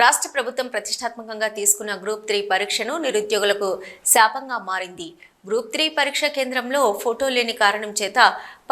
రాష్ట్ర ప్రభుత్వం ప్రతిష్టాత్మకంగా తీసుకున్న గ్రూప్ త్రీ పరీక్షను నిరుద్యోగులకు శాపంగా మారింది. గ్రూప్ త్రీ పరీక్ష కేంద్రంలో ఫోటో లేని కారణం చేత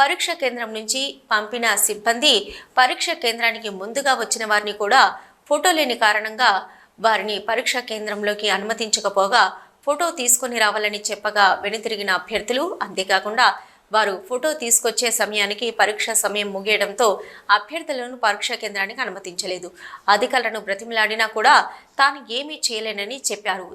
పరీక్ష కేంద్రం నుంచి పంపిన సిబ్బంది పరీక్ష కేంద్రానికి ముందుగా వచ్చిన వారిని కూడా ఫోటో లేని కారణంగా వారిని పరీక్ష కేంద్రంలోకి అనుమతించకపోగా ఫోటో తీసుకొని రావాలని చెప్పగా వెనుతిరిగిన అభ్యర్థులు. అంతేకాకుండా వారు ఫోటో తీసుకొచ్చే సమయానికి పరీక్ష సమయం ముగియడంతో అభ్యర్థులను పరీక్ష కేంద్రానికి అనుమతించలేదు. అధికారులను బ్రతిమలాడినా కూడా తాను ఏమీ చేయలేనని చెప్పారు.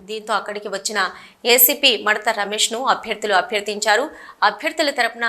దీంతో అక్కడికి వచ్చిన ఏసీపీ మడత రమేష్ను అభ్యర్థులు అభ్యర్థించారు. అభ్యర్థుల తరపున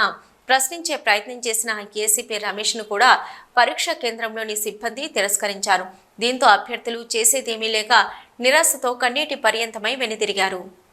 ప్రశ్నించే ప్రయత్నం చేసిన ఏసీపీ రమేష్ను కూడా పరీక్ష కేంద్రంలోని సిబ్బంది తిరస్కరించారు. దీంతో అభ్యర్థులు చేసేదేమీ లేక నిరాశతో కన్నీటి పర్యంతమై వెనుతిరిగారు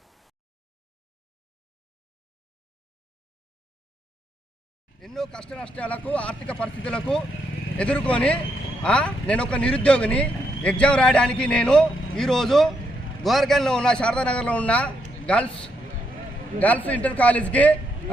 ఎన్నో కష్ట నష్టాలకు ఆర్థిక పరిస్థితులకు ఎదుర్కొని నేను ఒక నిరుద్యోగిని. ఎగ్జామ్ రాయడానికి నేను ఈరోజు గోవర్గన్లో ఉన్న శారదానగర్లో ఉన్న గర్ల్స్ గర్ల్స్ ఇంటర్ కాలేజ్కి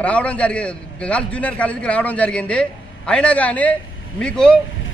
రావడం జరిగింది గర్ల్స్ జూనియర్ కాలేజ్కి రావడం జరిగింది. అయినా కానీ మీకు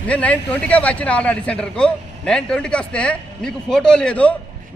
నేను నైన్ ట్వంటీకే వచ్చిన ఆల్రెడీ సెంటర్కు. నైన్ ట్వంటీకి వస్తే మీకు ఫోటో లేదు.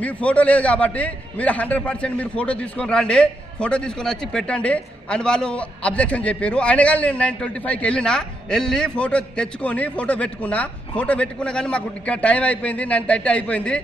మీరు ఫోటో లేదు కాబట్టి మీరు హండ్రెడ్ పర్సెంట్ మీరు ఫోటో తీసుకొని రండి. ఫోటో తీసుకొని వచ్చి పెట్టండి అని వాళ్ళు అబ్జెక్షన్ చెప్పారు. అయినా కానీ నేను నైన్ ట్వంటీ ఫైవ్కి వెళ్ళిన వెళ్ళి ఫోటో తెచ్చుకొని ఫోటో పెట్టుకున్నా. ఫోటో పెట్టుకున్నా కానీ మాకు ఇక్కడ టైం అయిపోయింది నైన్ థర్టీ అయిపోయింది.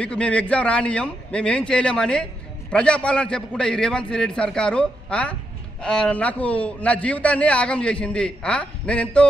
మీకు మేము ఎగ్జామ్ రానియం మేము ఏం చేయలేమని ప్రజాపాలన చెప్పుకుంటే ఈ రేవంత్ రెడ్డి సర్కారు నాకు నా జీవితాన్ని ఆగం చేసింది. నేను ఎంతో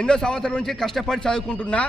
ఎన్నో సంవత్సరాల నుంచి కష్టపడి చదువుకుంటున్నా.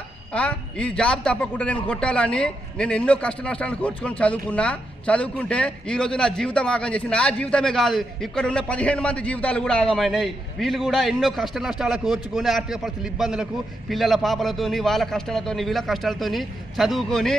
ఈ జాబ్ తప్పకుండా నేను కొట్టాలని నేను ఎన్నో కష్ట నష్టాలను కూర్చుకొని చదువుకున్నా. చదువుకుంటే ఈరోజు నా జీవితం ఆగం చేసి నా జీవితమే కాదు ఇక్కడ ఉన్న పదిహేను మంది జీవితాలు కూడా ఆగమైనాయి. వీళ్ళు కూడా ఎన్నో కష్ట నష్టాలు కోర్చుకొని ఆర్థిక పరిస్థితులు ఇబ్బందులకు పిల్లల పాపలతోని వాళ్ళ కష్టాలతోని వీళ్ళ కష్టాలతోని చదువుకొని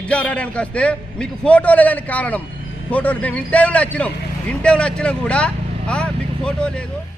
ఎగ్జామ్ రాయడానికి వస్తే మీకు ఫోటో లేదని కారణం. ఫోటోలు మేము ఇంటర్వ్యూలో వచ్చినాం. ఇంటర్వ్యూలో వచ్చినా కూడా మీకు ఫోటో లేదు.